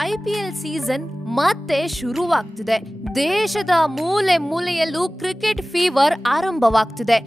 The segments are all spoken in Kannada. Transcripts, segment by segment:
ಐ ಪಿ ಎಲ್ ಸೀಸನ್ ಮತ್ತೆ ಶುರುವಾಗ್ತಿದೆ. ದೇಶದ ಮೂಲೆ ಮೂಲೆಯಲ್ಲೂ ಕ್ರಿಕೆಟ್ ಫೀವರ್ ಆರಂಭವಾಗ್ತಿದೆ.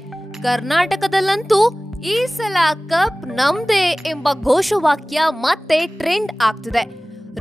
ಕರ್ನಾಟಕದಲ್ಲಂತೂ ಈ ಸಲ ಕಪ್ ನಮ್ದೇ ಎಂಬ ಘೋಷವಾಕ್ಯ ಮತ್ತೆ ಟ್ರೆಂಡ್ ಆಗ್ತಿದೆ.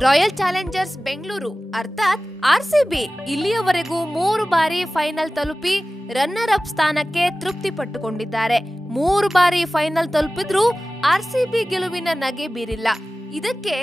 ರಾಯಲ್ ಚಾಲೆಂಜರ್ಸ್ ಬೆಂಗಳೂರು, ಅರ್ಥಾತ್ ಆರ್ ಸಿ ಬಿ ಇಲ್ಲಿಯವರೆಗೂ ಮೂರು ಬಾರಿ ಫೈನಲ್ ತಲುಪಿ ರನ್ನರ್ ಅಪ್ ಸ್ಥಾನಕ್ಕೆ ತೃಪ್ತಿ ಪಟ್ಟುಕೊಂಡಿದ್ದಾರೆ ಮೂರು ಬಾರಿ ಫೈನಲ್ ತಲುಪಿದ್ರೂ ಆರ್ ಸಿ ಬಿ ಗೆಲುವಿನ ನಗೆ ಬೀರಿಲ್ಲ. ಇದಕ್ಕೆ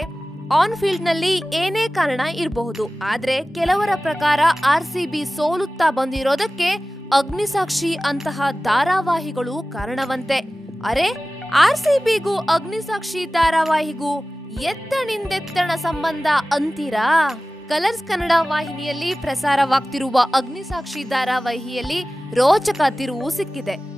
ಆನ್ ಫೀಲ್ಡ್ನಲ್ಲಿ ಏನೇ ಕಾರಣ ಇರಬಹುದು, ಆದ್ರೆ ಕೆಲವರ ಪ್ರಕಾರ ಆರ್ ಸಿ ಸೋಲುತ್ತಾ ಬಂದಿರೋದಕ್ಕೆ ಅಗ್ನಿಸಾಕ್ಷಿ ಅಂತಹ ಧಾರಾವಾಹಿಗಳು ಕಾರಣವಂತೆ. ಅರೆ, ಆರ್ ಸಿ ಬಿಗೂ ಅಗ್ನಿಸಾಕ್ಷಿ ಧಾರಾವಾಹಿಗೂ ಎತ್ತಣಿಂದೆತ್ತಣ ಸಂಬಂಧ ಅಂತೀರಾ? ಕಲರ್ಸ್ ಕನ್ನಡ ವಾಹಿನಿಯಲ್ಲಿ ಪ್ರಸಾರವಾಗ್ತಿರುವ ಅಗ್ನಿಸಾಕ್ಷಿ ಧಾರಾವಾಹಿಯಲ್ಲಿ ರೋಚಕ ತಿರುವು ಸಿಕ್ಕಿದೆ.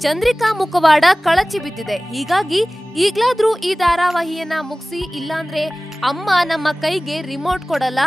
ಚಂದ್ರಿಕಾ ಮುಖವಾಡ ಕಳಚಿ ಬಿದ್ದಿದೆ. ಹೀಗಾಗಿ ಈಗ್ಲಾದ್ರೂ ಈ ಧಾರಾವಾಹಿಯನ್ನ ಮುಗಿಸಿ ಇಲ್ಲಾಂದ್ರೆ ಅಮ್ಮ ನಮ್ಮ ಕೈಗೆ ರಿಮೋಟ್ ಕೊಡಲ್ಲ,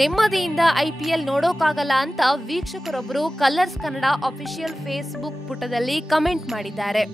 ನೆಮ್ಮದಿಯಿಂದ ಐ ಪಿ ಎಲ್ ನೋಡೋಕಾಗಲ್ಲ ಅಂತ ವೀಕ್ಷಕರೊಬ್ಬರು ಕಲರ್ಸ್ ಕನ್ನಡ ಅಫಿಷಿಯಲ್ ಫೇಸ್ಬುಕ್ ಪುಟದಲ್ಲಿ ಕಮೆಂಟ್ ಮಾಡಿದ್ದಾರೆ.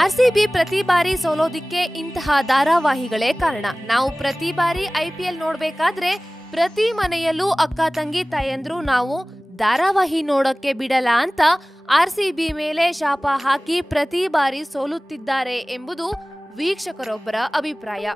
ಆರ್ ಸಿ ಬಿ ಪ್ರತಿ ಬಾರಿ ಸೋಲೋದಿಕ್ಕೆ ಇಂತಹ ಧಾರಾವಾಹಿಗಳೇ ಕಾರಣ. ನಾವು ಪ್ರತಿ ಬಾರಿ ಐ ಪಿ ಎಲ್ ನೋಡಬೇಕಾದ್ರೆ ಪ್ರತಿ ಮನೆಯಲ್ಲೂ ಅಕ್ಕ, ತಂಗಿ, ತಾಯಂದ್ರು ನಾವು ಧಾರಾವಾಹಿ ನೋಡೋಕ್ಕೆ ಬಿಡಲ್ಲ ಅಂತ ಆರ್ ಸಿ ಬಿ ಮೇಲೆ ಶಾಪ ಹಾಕಿ ಪ್ರತಿ ಬಾರಿ ಸೋಲುತ್ತಿದ್ದಾರೆ ಎಂಬುದು ವೀಕ್ಷಕರೊಬ್ಬರ ಅಭಿಪ್ರಾಯ.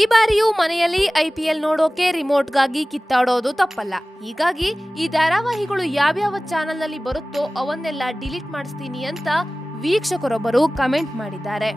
ಈ ಬಾರಿಯೂ ಮನೆಯಲ್ಲಿ ಐಪಿಎಲ್ ನೋಡೋಕೆ ರಿಮೋಟ್ಗಾಗಿ ಕಿತ್ತಾಡೋದು ತಪ್ಪಲ್ಲ. ಹೀಗಾಗಿ ಈ ಧಾರಾವಾಹಿಗಳು ಯಾವ್ಯಾವ ಚಾನೆಲ್ನಲ್ಲಿ ಬರುತ್ತೋ ಅವನ್ನೆಲ್ಲ ಡಿಲೀಟ್ ಮಾಡಿಸ್ತೀನಿ ಅಂತ ವೀಕ್ಷಕರೊಬ್ಬರು ಕಮೆಂಟ್ ಮಾಡಿದ್ದಾರೆ.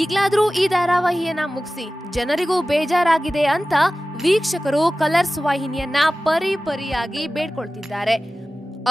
ಈಗ್ಲಾದ್ರೂ ಈ ಧಾರಾವಾಹಿಯನ್ನ ಮುಗಿಸಿ ಜನರಿಗೂ ಬೇಜಾರಾಗಿದೆ ಅಂತ ವೀಕ್ಷಕರು ಕಲರ್ಸ್ ವಾಹಿನಿಯನ್ನ ಪರಿ ಪರಿಯಾಗಿ ಬೇಡ್ಕೊಳ್ತಿದ್ದಾರೆ.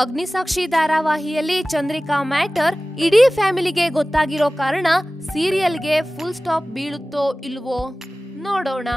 ಅಗ್ನಿಸಾಕ್ಷಿ ಧಾರಾವಾಹಿಯಲ್ಲಿ ಚಂದ್ರಿಕಾ ಮ್ಯಾಟರ್ ಇಡೀ ಫ್ಯಾಮಿಲಿಗೆ ಗೊತ್ತಾಗಿರೋ ಕಾರಣ ಸೀರಿಯಲ್ಗೆ ಫುಲ್ ಸ್ಟಾಪ್ ಬೀಳುತ್ತೋ ಇಲ್ವೋ? ನೋಡೋಣ.